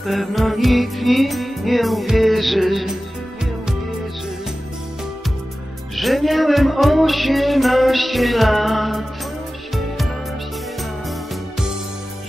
pewno nikt mi nie uwierzy, że miałem osiemnaście lat,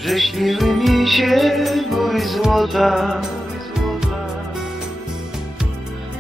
że śniły mi się góry złota.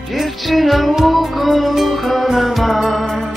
Dziewczyna ukochana ma,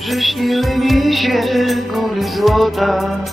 że śniły mi się góry złota.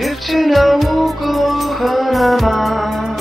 Dziewczyna ukochana ma.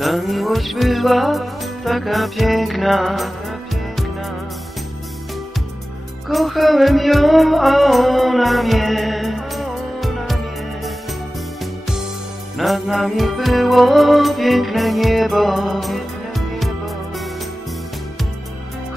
Ta miłość była taka piękna. Kochałem ją, a ona mnie. Nad nami było piękne niebo.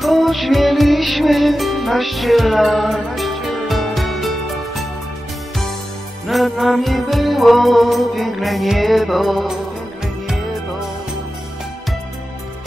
Choć mieliśmy naście lat. Nad nami było piękne niebo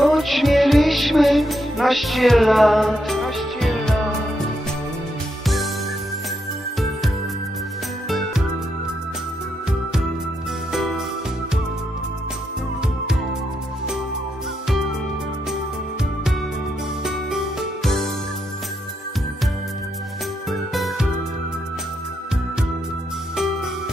Choć mieliśmy naście lat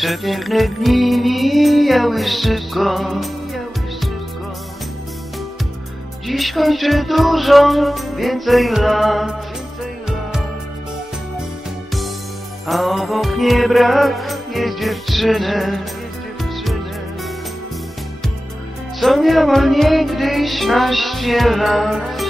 Przepiękne dni mijały szybko? Dziś kończę dużo więcej lat. A obok nie brak jest dziewczyny. Co miała niegdyś naście lat.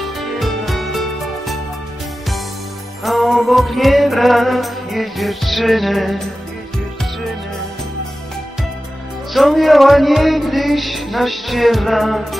A obok nie brak jest dziewczyny co miała niegdyś naście lat.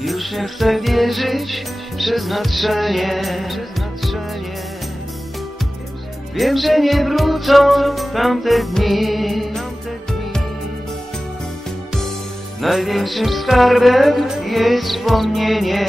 Już nie chcę wierzyć w przeznaczenie. Wiem, że nie wrócą tamte dni. Największym skarbem jest wspomnienie.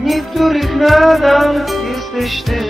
Niektórych nadal jesteś ty.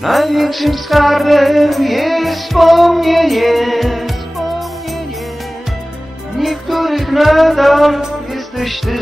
Największym skarbem jest wspomnienie Niektórych nadal jesteś ty